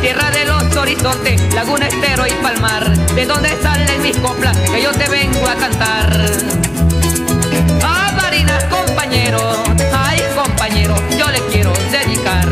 Tierra de los horizontes, laguna, estero y palmar. De donde salen mis coplas que yo te vengo a cantar. A Marinas, compañero, ay compañero, yo le quiero dedicar.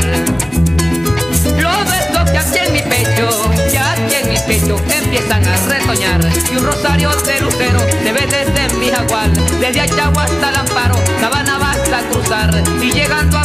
Los besos que aquí en mi pecho, ya aquí en mi pecho empiezan a retoñar. Y un rosario de lucero se ve desde mi jaguar, desde Achagua hasta el Amparo, Sabana basta cruzar. Y llegando a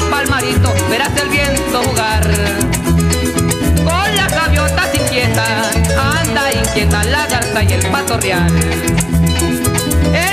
En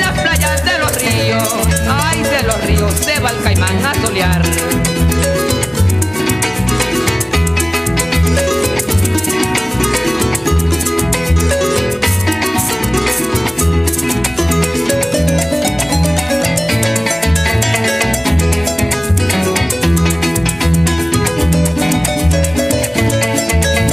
las playas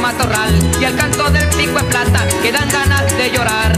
matorral y al canto del pico es plata que dan ganas de llorar.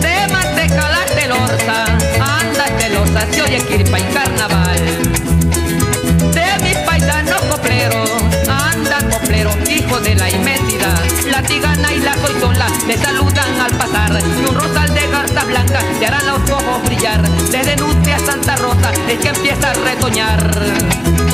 De manteca la telorza, anda telosa, se oye kirpa y carnaval. De mis paisanos copleros, anda coplero, hijo de la inmensidad. La tigana y la soizola te saludan al pasar. Y un rosal de garza blanca te harán los ojos brillar. Desde Nutria Santa Rosa es que empieza a retoñar.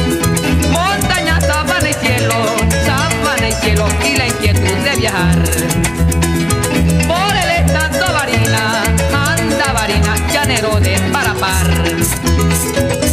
Por el estado Varina, anda Varina, llanero de Parapar.